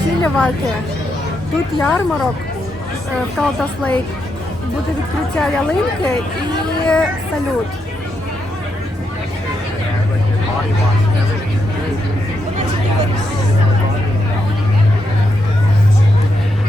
відчилювати. Тут ярмарок е, в Калтас Лейк. Буде відкриття ялинки і салют.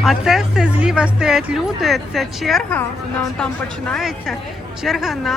А це все зліва стоять люди, це черга, вона вон там починається. Черга на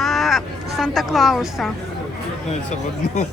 Санта-Клауса. В одну.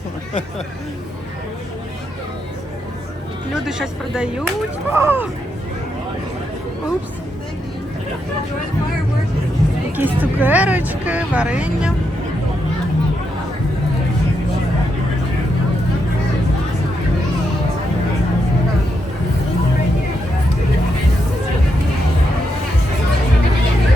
Люди щось продають. О! Упс. Якісь цукерочки, варення.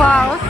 Санта-Клаус.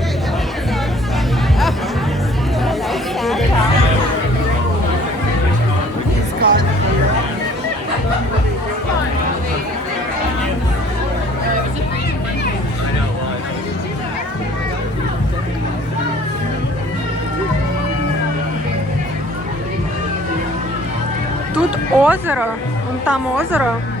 Тут озеро, вон там озеро.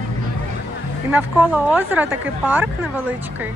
І навколо озера такий парк невеличкий.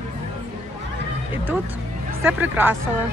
І тут все прикрасили.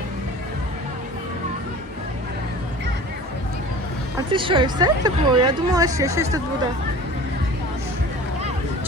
А це що, і все це було? Я думала, що щось тут буде.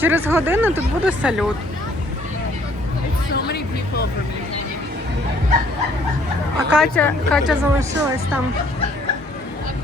Через годину тут буде салют. А Катя, Катя залишилась там.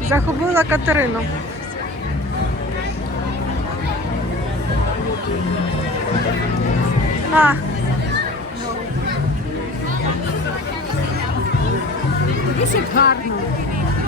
Загубила Катерину. А, Дивись, як гарно.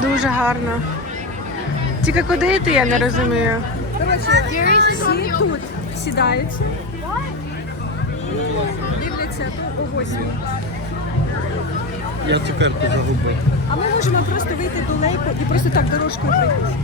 дуже гарно. Тільки куди йти, я не розумію. Всі тут сідаються. Дивляться о 8. Я цукерку загубив. А ми можемо просто вийти до лейку і просто так дорожкою пройти.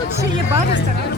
Але тут ще є бар, ресторан.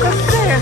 Костри.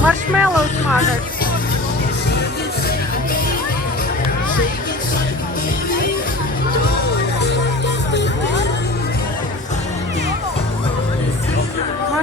Маршмеллоу смажать.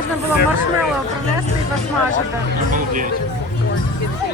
Можна було маршмеллоу принести і посмажити. Обалдеть.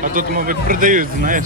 А тут, мабуть, продають, знаєш.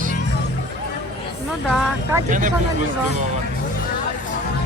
Ну да, Катя Я не пішла був наліво. здивований.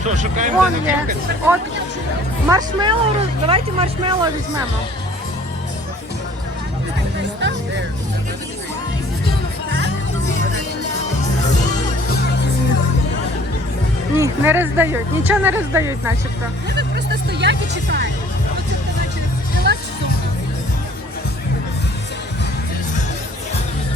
Що, шукаємо Вон де є. От маршмеллоу, роз- давайте маршмеллоу візьмемо. Ні, не роздають, нічого не роздають начебто. Ми тут просто стоять і чекаємо.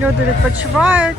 Люди відпочивають.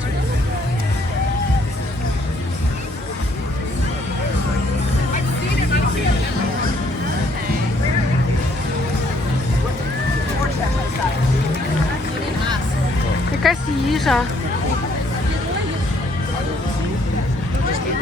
Якась їжа.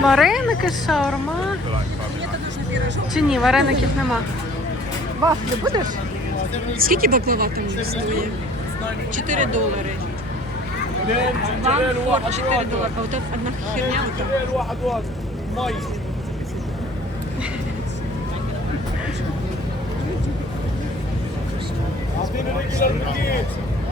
Вареники, шаурма. Чи ні, вареників нема. Вафлі будеш? Скільки баклава там стоїть? 4 долари. Вам от 4 долари. А от одна херня от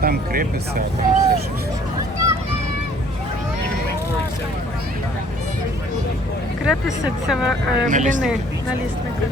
Там крепиться, а там все ще. Крепіси це е, бліни, Налісники. налісники.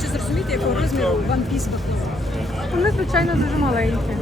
Хочу зрозуміти, якого розміру One Piece виходить. Вони, звичайно, дуже маленькі.